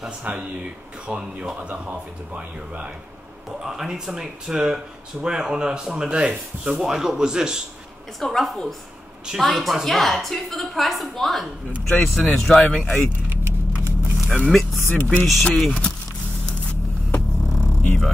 That's how you con your other half into buying you a bag. I I need something to to wear on a summer day. So what I got was this. It's got ruffles. Two Buy for the price two, of yeah, two for the price of one. one. Jason is driving a, a Mitsubishi Evo.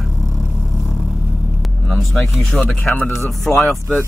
And I'm just making sure the camera doesn't fly off the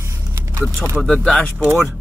the top of the dashboard.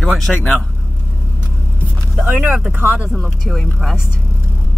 It won't shake now. The owner of the car doesn't look too impressed.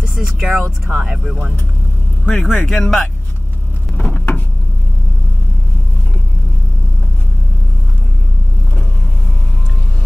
This is Gerald's car, everyone. Quick, quick, getting back.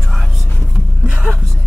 Drive safe. Drive safe.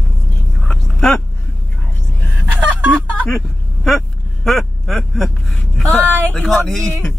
Bye. They can't hear you.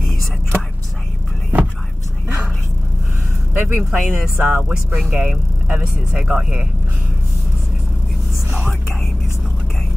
he said drive safely, drive safely. They've been playing this uh, whispering game ever since they got here. Not a game, it's not a game.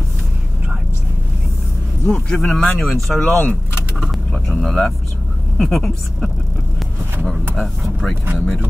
I've not driven a manual in so long. Clutch on the left. Whoops. Left, brake in the middle.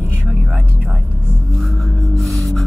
You sure you're right to drive this?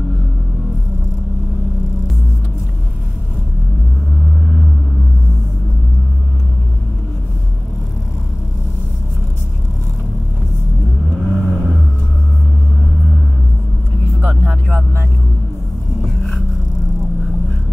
Have you forgotten how to drive a manual?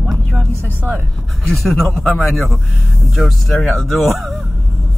Why are you driving so slow? This is not my manual. And Joe's staring out the door.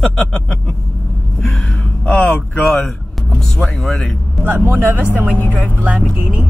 oh god. I'm sweating already. Like more nervous than when you drove the Lamborghini?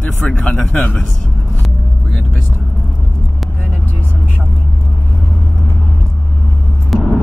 Different kind of nervous. We're going to Bicester. I'm going to do some shopping.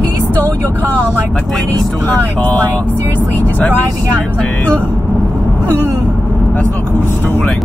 He stole your car like I 20 times. car. Like seriously, just be driving out. It was like, ugh. That's not called stalling.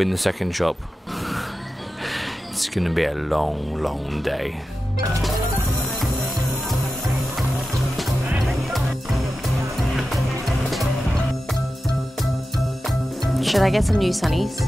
We're in the second shop. It's gonna be a long, long day. Should I get some new sunnies?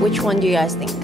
Which one do you guys think?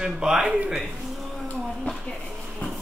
Didn't buy anything. No, I didn't get anything.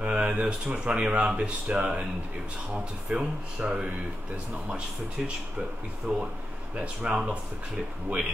Uh, there was too much running around Bicester and it was hard to film, so there's not much footage. But we thought, let's round off the clip with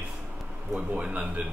what we bought in London.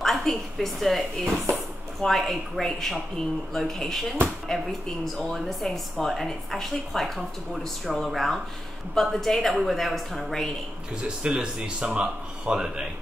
I think Bicester is quite a great shopping location. Everything's all in the same spot and it's actually quite comfortable to stroll around. But the day that we were there was kind of raining. because it still is the summer holiday,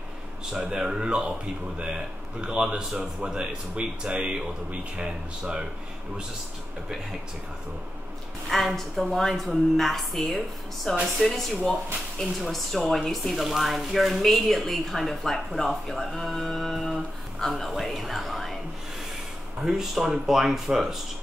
so there are a lot of people there, regardless of whether it's a weekday or the weekend. So it was just a bit hectic, I thought. and the lines were massive. So as soon as you walk into a store and you see the line, you're immediately kind of like put off. You're like, uh, I'm not waiting in that line. Who started buying first?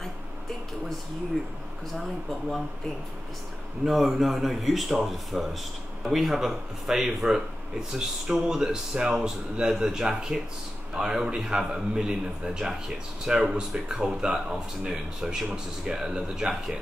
I think it was you because I only bought one thing from time. No, no, no. You started first. We have a, a favourite. It's a store that sells leather jackets. I already have a million of their jackets. Sarah was a bit cold that afternoon, so she wanted to get a leather jacket.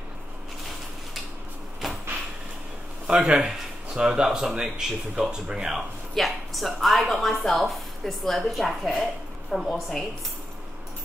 Okay, so that was something she forgot to bring out. Yeah, so I got myself this leather jacket from All Saints,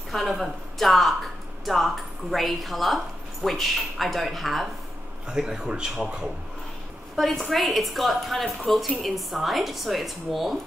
kind of a dark, dark grey colour, which I don't have. I think they call it charcoal. But it's great. It's got kind of quilting inside, so it's warm.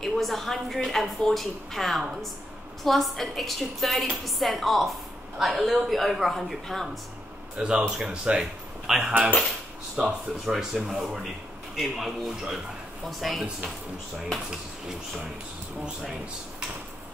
It was 140 pounds plus an extra 30% off, like a little bit over 100 pounds. As I was going to say, I have stuff that's very similar already in my wardrobe. All Saints. This is All Saints. This is All Saints. This is All, All Saints.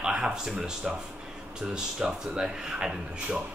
I have similar stuff to the stuff that they had in the shop.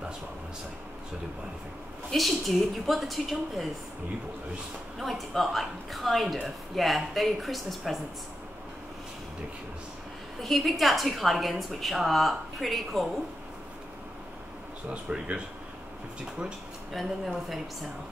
That's what I'm going to say. So I didn't buy anything. Yes, you did. You bought the two jumpers. Well, you bought those. No, I did. Well, I kind of. Yeah, they're your Christmas presents. Ridiculous. But He picked out two cardigans, which are pretty cool, So that's pretty good. 50 quid? and then they were thirty percent off.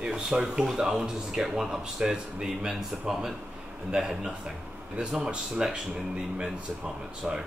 It was so cool that I wanted to get one upstairs in the men's department, and they had nothing. And there's not much selection in the men's department, so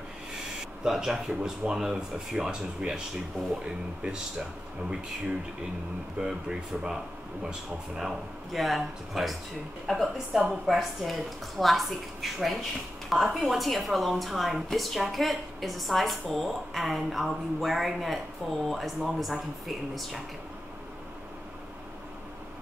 that jacket was one of a few items we actually bought in Bicester, and we queued in Burberry for about almost half an hour. Yeah, To pay. two. I got this double-breasted classic trench. I've been wanting it for a long time. This jacket is a size four, and I'll be wearing it for as long as I can fit in this jacket.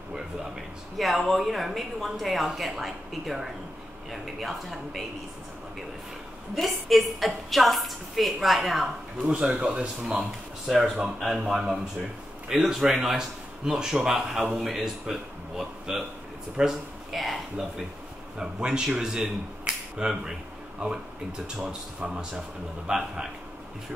Whatever that means. Yeah, well, you know, maybe one day I'll get like bigger, and you know, maybe after having babies and stuff, I'll be able to fit. This is a just fit right now. We also got this for mum, Sarah's mum, and my mum too. It looks very nice. I'm not sure about how warm it is, but what the? It's a present. Yeah. Lovely. Now, when she was in Burberry, I went into Tod's to find myself another backpack. If you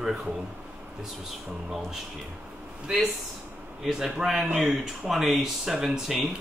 recall, this was from last year. This is a brand new 2017.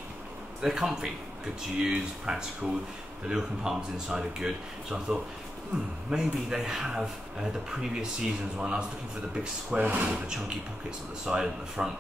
They're comfy, good to use, practical. The little compartments inside are good. So I thought, hmm, maybe they have uh, the previous season's one. I was looking for the big square one with the chunky pockets at the side and the front,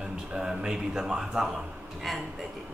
and uh, maybe they might have that one. And they didn't.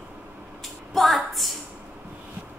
But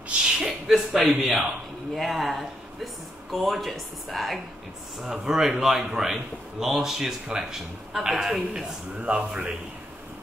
Check this baby out. yeah, this is gorgeous. This bag. It's a very light grey, last year's collection. Up between and here. It's lovely.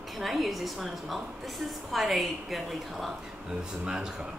Can I use this one as well? This is quite a girly color. No, this is a man's colour.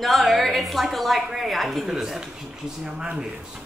No, it's like a light grey. I can look at use this. it. Look can, can you see how manly it is?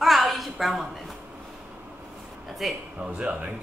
Alright, I'll use your brown one then. That's it. That was it, I think.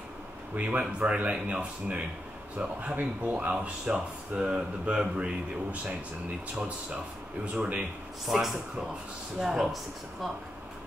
We went very late in the afternoon. So having bought our stuff, the the Burberry, the All Saints, and the Todd stuff, it was already five Six o'clock. Six yeah, o'clock. six o'clock.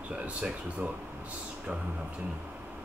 So at six, we thought, let's go home and have dinner.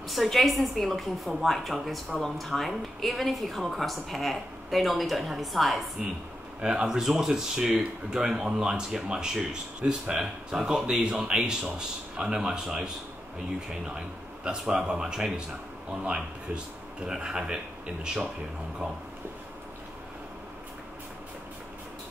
So Jason's been looking for white joggers for a long time. Even if you come across a pair, they normally don't have his size. Mm. Uh, I've resorted to going online to get my shoes. This pair, so I got these on ASOS. I know my size, a UK 9. That's where I buy my trainers now, online, because they don't have it in the shop here in Hong Kong.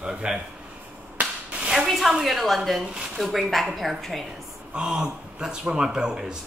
Okay. Every time we go to London, he'll bring back a pair of trainers Oh, that's where my belt is.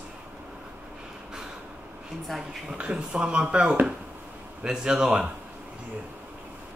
inside your trainers. I couldn't find my belt. There's the other one. Idiot.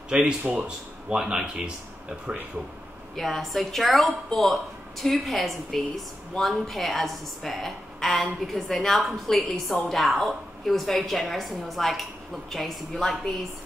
JD Sports, white Nikes. They're pretty cool. Yeah, so Gerald bought two pairs of these, one pair as a spare, and because they're now completely sold out, he was very generous and he was like, Look, Jace, if you like these,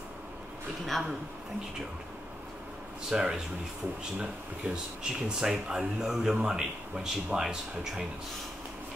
you can have them. Thank you, Gerald. Sarah is really fortunate because she can save a load of money when she buys her trainers.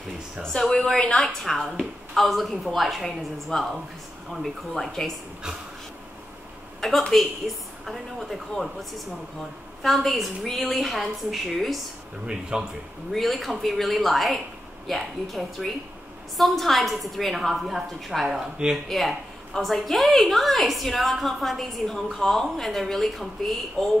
Please tell us. So we were in Nike Town. I was looking for white trainers as well because I want to be cool like Jason. I got these. I don't know what they're called. What's this model called? Found these really handsome shoes. They're really comfy. Really comfy, really light. Yeah, UK three. Sometimes it's a three and a half. You have to try it on. Yeah. Yeah. I was like, yay, nice. You know, I can't find these in Hong Kong, and they're really comfy, all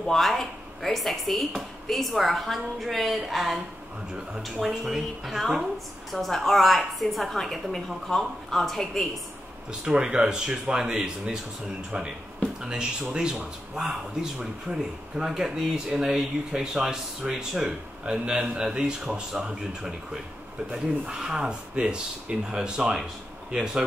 white, very sexy. These were a hundred and 120 pounds. So I was like, all right, since I can't get them in Hong Kong, I'll take these. The story goes, she was buying these and these cost 120. And then she saw these ones. Wow, these are really pretty. Can I get these in a UK size 3 too? And then uh, these cost 120 quid. But they didn't have this in her size. Yeah, so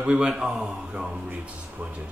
we went, oh god, I'm really disappointed.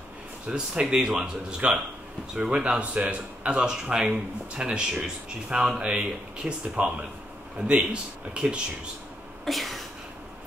So let's take these ones and just go. So we went downstairs. As I was trying tennis shoes, she found a kids department. And these are kids' shoes.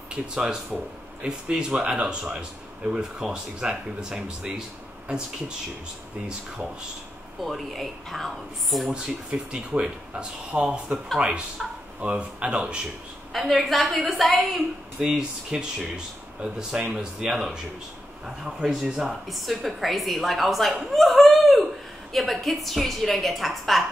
Kid size 4. If these were adult size, they would have cost exactly the same as these. As kids' shoes, these cost 48 pounds. 40, 50 quid. That's half the price of adult shoes. And they're exactly the same. These kids' shoes are the same as the adult shoes. And how crazy is that? It's super crazy. Like, I was like, woohoo! Yeah, but kids' shoes, you don't get tax back,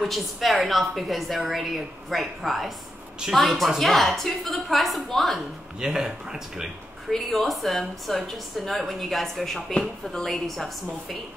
which is fair enough because they're already a great price. Two for the price two- of yeah, one. two for the price of one. Yeah, practically. Pretty awesome. So, just a note when you guys go shopping for the ladies who have small feet,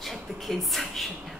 check the kids section out.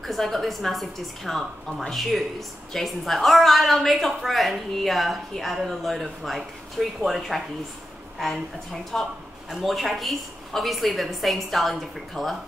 because I got this massive discount on my shoes. Jason's like, all right, I'll make up for it, and he uh, he added a load of like three quarter trackies and a tank top and more trackies. Obviously, they're the same style in different color.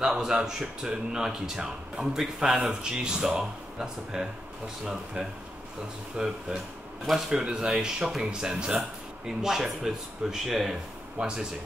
That was our trip to Nike Town. I'm a big fan of G Star. That's a pair. That's another pair. That's a third pair. Westfield is a shopping centre in White. Shepherd's Bush, yeah, White City.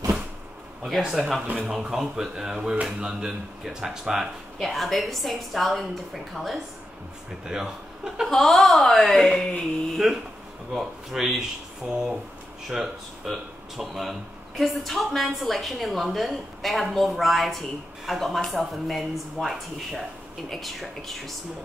I Yeah. guess they have them in Hong Kong, but uh, we were in London, get tax back. Yeah, are they the same style in different colors? I'm afraid they are. Hi. I've got three, four shirts at Topman. Because the Topman selection in London, they have more variety. I got myself a men's white t-shirt in extra extra small,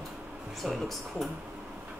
so it looks cool.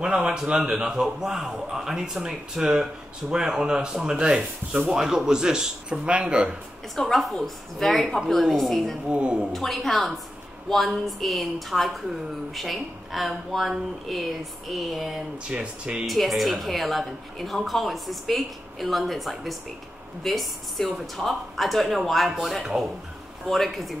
When I went to London, I thought, wow, I I need something to, to wear on a summer day. So what I got was this from Mango. It's got ruffles. It's very popular this season. Ooh. Twenty pounds. One's in Tai Koo Shing, and one is in TST. TST K11. In Hong Kong, it's this big. In London, it's like this big. This silver top, I don't know why I bought it. Gold. Bought it because it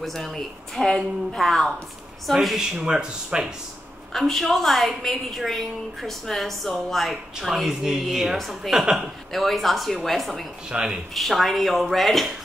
was only ten pounds. So Maybe she can wear it to space. I'm sure, like maybe during Christmas or like Chinese, Chinese New Year, Year. or something, they always ask you to wear something Shiny. shiny or red.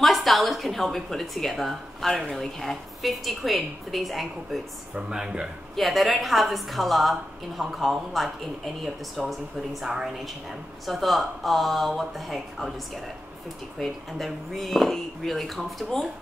My stylist can help me put it together. I don't really care. 50 quid for these ankle boots. From Mango. Yeah, they don't have this color in Hong Kong, like in any of the stores, including Zara and H&M. So I thought, oh, what the heck, I'll just get it. 50 quid. And they're really, really comfortable.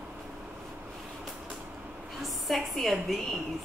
How sexy are these?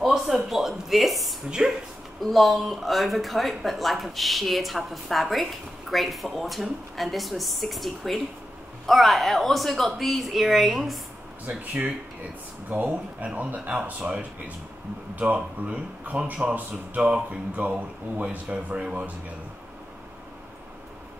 Also bought this Did you? long overcoat, but like a sheer type of fabric. Great for autumn. And this was 60 quid. Alright, I also got these earrings. So cute. It's gold, and on the outside, it's dark blue. Contrasts of dark and gold always go very well together.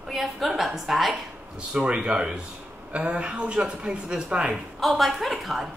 Oh yeah, I forgot about this bag. The story goes. Uh, how would you like to pay for this bag? Oh, by credit card.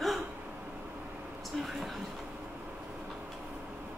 Where's my credit card?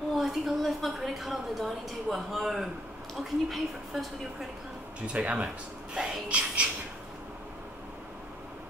Oh, I think I left my credit card on the dining table at home. Oh, can you pay for it first with your credit card? Do you take Amex? Thanks.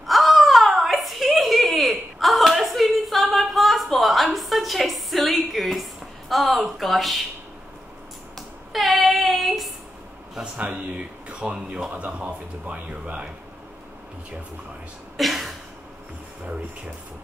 Oh, it's here! Oh, it's been inside my passport. I'm such a silly goose. Oh gosh. Thanks. That's how you con your other half into buying you a bag. Be careful, guys. Be very careful.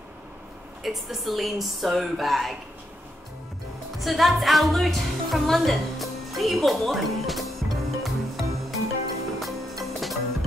It's the Celine So bag. So that's our loot from London. I think you bought more than me.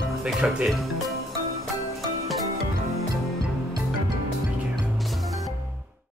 I think I did.